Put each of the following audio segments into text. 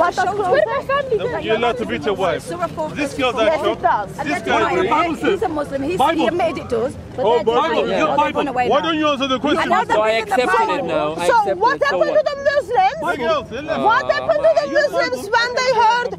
Let us closer. You're allowed to beat your wife. This girl's that Yes, it does. This guy. Bible says. He's a Muslim. He's, Bible. he admitted it does. But Oh, they're Bible. denying. Yeah, Bible. away Why don't you answer the question? So I in the accepted it now. So what happened to the Muslims? The girls, they left. What happened to the Muslims when they heard,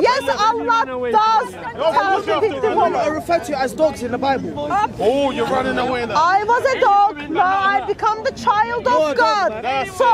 yes, Allah does tell the victim I refer to you as dogs in the Bible. Oh, you're running away now. I was a dog, now I become the child of. God. So,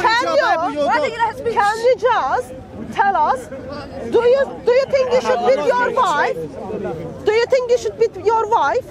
can to your Bible, you, you're a Why dog. don't you let us speak? can you just tell us, do you, do you think you should beat your wife? Do you think you should beat your wife?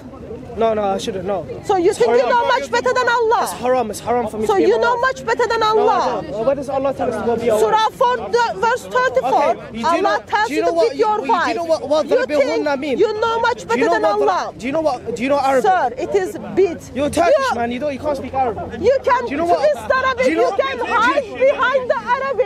No, no, I shouldn't. No. So you think you know much better than Allah? It's Haram. It's haram for me So you know much better than Allah? don't. Well, does Allah tell us to be wife? Surah 4, the- verse 34, Okay, you Allah know- tells you, know to what- beat your you- do you wife. know what- what you think mean? you know much better you know than what? Allah. Do you know what? Do you know Arabic? Sir, it is beat. You're Turkish, you, man. You don't. You can't speak Arabic. You can Do you know what- Arabic, do you you, know- can you- hide behind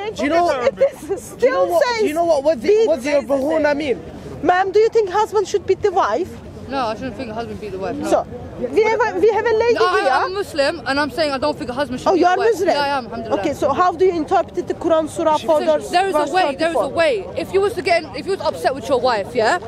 Arabic. Do you know what- It is Do you still know what? says Do you know what? What the what the Bahuna mean? Ma'am, do you think husband should beat the wife? No, I shouldn't think a husband beat the wife. No. So, we have a, we have a lady No, I, here. I'm Muslim, and I'm saying I don't think a husband should Oh, you are. Muslim? Yeah, I am. Alhamdulillah. Okay, so how do you interpret the Quran Surah 4 verse there is a verse way. There is a way. If you was to get, if you was upset with your wife, yeah,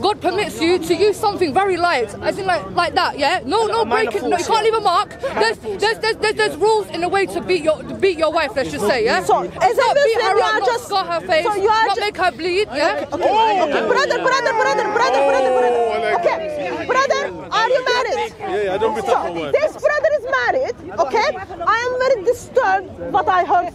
God permits you to use something very light, as in like like that, yeah. No, no minor breaking. No, you can't leave a mark. There's there's, there's there's there's rules in the way to beat your to beat your wife. Let's just say, yeah. So, as a not beat her you up, are not just- scar her face, so you are not ju- make her bleed, yeah. Okay, okay, brother, brother, brother, brother, brother, brother. Okay, brother, are you married? Yeah, I don't beat up my So, wife. this brother is married, okay? I am very disturbed what I heard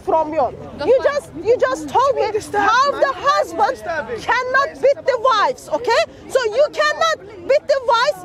from you. You just you just told me how the husband cannot beat the wives, okay? So you cannot beat the wives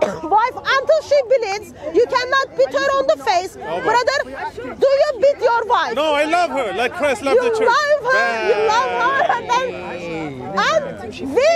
wife until she bleeds. You cannot beat her on the face. Brother, do you beat your wife? No, I love her like Christ loved You the church. love her, you love her, and then and we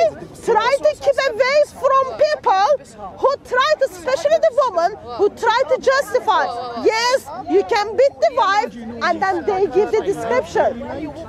try to keep away from people who try to, especially the woman, who try to justify. Yes, you can beat the wife, and then they give the description.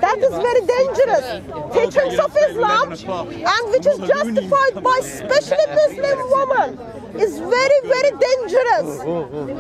That is very dangerous. Teachings of Islam, and which is justified by especially Muslim woman, is very, very dangerous.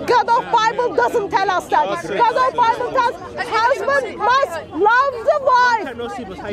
God of Bible doesn't tell us that. God of Bible tells husband must love the wife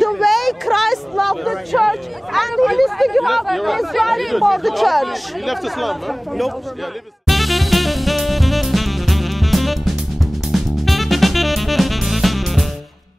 the way Christ loved the church and he needs to give up his life for the church. You left Islam, huh?